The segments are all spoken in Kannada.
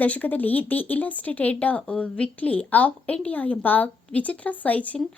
ದಶಕದಲ್ಲಿ the illustrated weekly of India ಎಂಬ ವಿಚಿತ್ರ ಸೈಚಿನ್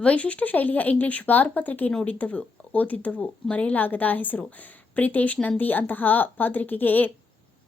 ವೈಶಿಷ್ಟ್ಯ ಶೈಲಿಯ ಇಂಗ್ಲಿಷ್ ವಾರಪತ್ರಿಕೆ ನೋಡಿದ್ದವು, ಓದಿದ್ದವು. ಮರೆಯಲಾಗದ ಹೆಸರು ಪ್ರೀತೇಶ್ ನಂದಿ ಅಂತಹ ಪತ್ರಿಕೆಗೆ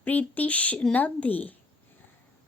ಪ್ರೀತಿಶ್ ನಂದಿ.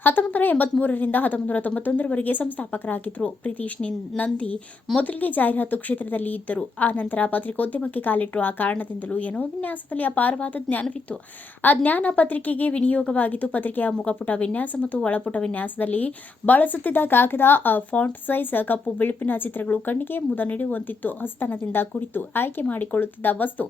ಹತ್ತೊಂಬತ್ತು ನೂರ ಎಂಬತ್ಮೂರರಿಂದ ಹತ್ತೊಂಬತ್ತು ನೂರ ತೊಂಬತ್ತೊಂದರವರೆಗೆ ಸಂಸ್ಥಾಪಕರಾಗಿದ್ದರು ಪ್ರೀತಿಶ್ ನಂದಿ ಮೊದಲಿಗೆ ಜಾಹೀರಾತು ಕ್ಷೇತ್ರದಲ್ಲಿ ಇದ್ದರು. ಆ ನಂತರ ಪತ್ರಿಕೋದ್ಯಮಕ್ಕೆ ಕಾಲಿಟ್ಟರು. ಆ ಕಾರಣದಿಂದಲೂ ಏನೋ ವಿನ್ಯಾಸದಲ್ಲಿ ಅಪಾರವಾದ ಜ್ಞಾನವಿತ್ತು. ಆ ಜ್ಞಾನ ಪತ್ರಿಕೆಗೆ ವಿನಿಯೋಗವಾಗಿತ್ತು ಪತ್ರಿಕೆಯ ಮುಖಪುಟ ವಿನ್ಯಾಸ ಮತ್ತು ಒಳಪುಟ ವಿನ್ಯಾಸದಲ್ಲಿ ಬಳಸುತ್ತಿದ್ದ ಕಾಗದ ಫಾಂಟ್ ಸೈಜ್, ಕಪ್ಪು ಬಿಳುಪಿನ ಚಿತ್ರಗಳು ಕಣ್ಣಿಗೆ ಮುದ ನೀಡುವಂತಿತ್ತು. ಹಸ್ತನದಿಂದ ಕುರಿತು ಆಯ್ಕೆ ಮಾಡಿಕೊಳ್ಳುತ್ತಿದ್ದ ವಸ್ತು,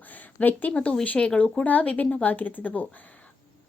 ವ್ಯಕ್ತಿ ಮತ್ತು ವಿಷಯಗಳು ಕೂಡ ವಿಭಿನ್ನವಾಗಿರುತ್ತಿದ್ದವು.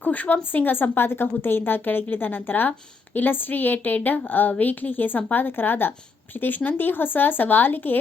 ಖುಷ್ವಂತ್ ಸಿಂಗ್ ಸಂಪಾದಕ ಹುದ್ದೆಯಿಂದ ಕೆಳಗಿಳಿದ ನಂತರ ಇಲಸ್ಟ್ರಿಯೇಟೆಡ್ ವೀಕ್ಲಿಗೆ ಸಂಪಾದಕರಾದ ಪ್ರೀತೇಶ್ ನಂದಿ ಹೊಸ ಸವಾಲಿಗೆ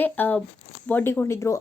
ಒಡ್ಡಿಕೊಂಡಿದ್ರು.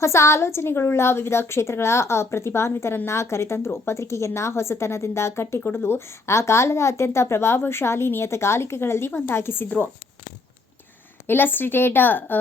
ಹೊಸ ಆಲೋಚನೆಗಳುಳ್ಳ ವಿವಿಧ ಕ್ಷೇತ್ರಗಳ ಪ್ರತಿಭಾನ್ವಿತರನ್ನ ಕರೆತಂದ್ರು. ಪತ್ರಿಕೆಯನ್ನ ಹೊಸತನದಿಂದ ಕಟ್ಟಿಕೊಡಲು ಆ ಕಾಲದ ಅತ್ಯಂತ ಪ್ರಭಾವಶಾಲಿ ನಿಯತಕಾಲಿಕೆಗಳಲ್ಲಿ ಒಂದಾಗಿಸಿದ್ರು. ಇಲಸ್ಟ್ರೇಟೆಡ್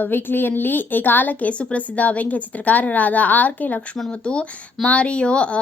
ವೀಕ್ಲಿಯಲ್ಲಿ ಈ ಕಾಲಕ್ಕೆ ಸುಪ್ರಸಿದ್ಧ ವ್ಯಂಗ್ಯ ಚಿತ್ರಕಾರರಾದ ಆರ್ ಕೆ ಲಕ್ಷ್ಮಣ್ ಮತ್ತು ಮಾರಿಯೋ ಆ,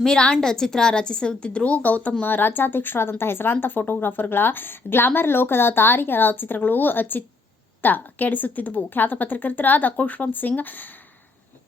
ಮಿರಾಂಡ್ ಚಿತ್ರ ರಚಿಸುತ್ತಿದ್ದರು. ಗೌತಮ್ ರಾಜ್ಯಾಧ್ಯಕ್ಷರಾದಂಥ ಹೆಸರಾಂತ ಫೋಟೋಗ್ರಾಫರ್ಗಳ ಗ್ಲಾಮರ್ ಲೋಕದ ತಾರಿಕೆಯ ಚಿತ್ರಗಳು ಆ, ಚಿತ್ತ ಕೆಡಿಸುತ್ತಿದ್ದವು. ಖ್ಯಾತ ಪತ್ರಕರ್ತರಾದ ಖುಷ್ವಂತ್ ಸಿಂಗ್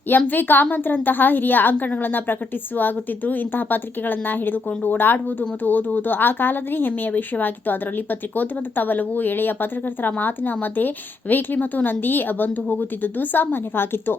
ಎಂ ವಿ ಕಾಮಂತ್ರಂತಹ ಹಿರಿಯ ಅಂಕಣಗಳನ್ನು ಪ್ರಕಟಿಸುವಾಗುತ್ತಿದ್ದು ಇಂತಹ ಪತ್ರಿಕೆಗಳನ್ನು ಹಿಡಿದುಕೊಂಡು ಓಡಾಡುವುದು ಮತ್ತು ಓದುವುದು ಆ ಕಾಲದಲ್ಲಿ ಹೆಮ್ಮೆಯ ವಿಷಯವಾಗಿತ್ತು. ಅದರಲ್ಲಿ ಪತ್ರಿಕೋದ್ಯಮದ ತವಲವು ಎಳೆಯ ಪತ್ರಕರ್ತರ ಮಾತಿನ ಮಧ್ಯೆ ವೀಕ್ಲಿ ಮತ್ತು ನಂದಿ ಬಂದು ಹೋಗುತ್ತಿದ್ದುದು ಸಾಮಾನ್ಯವಾಗಿತ್ತು.